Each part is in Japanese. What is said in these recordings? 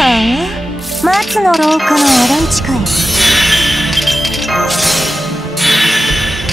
あ松の廊下のアランチかい。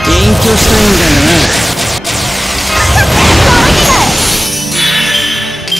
隠居したいんだよ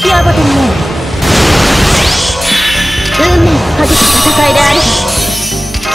やがてね運命をかけた戦いである。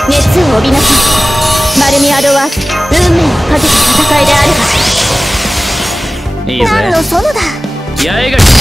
熱を帯びなさい。マルミアドワーフ運命をかけた戦いである。ないい何のぜ園だ。八重垣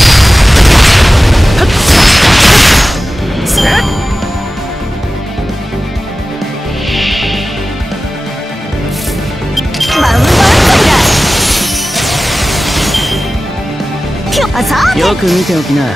よく見ておきな。あ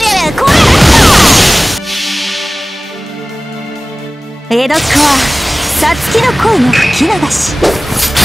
れれこれ江戸っ子はさつきの恋の吹き流し。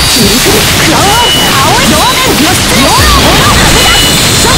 キリキリクロー青い表面露出用のものをはみ出す諸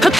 国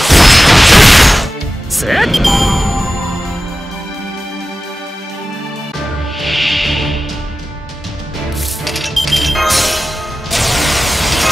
せっ？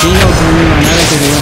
火の粉には慣れてるよ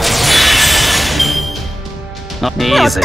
あいいぜ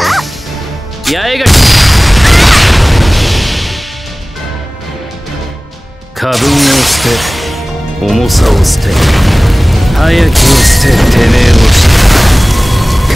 八重垣花粉を捨て重さを捨て早きを捨ててめえをした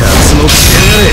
活目せがれ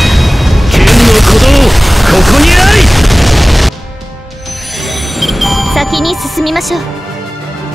剣の鼓動ここにあり先に進みましょう。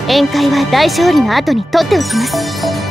宴会は大勝利の後に取っておきます。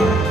Thank you.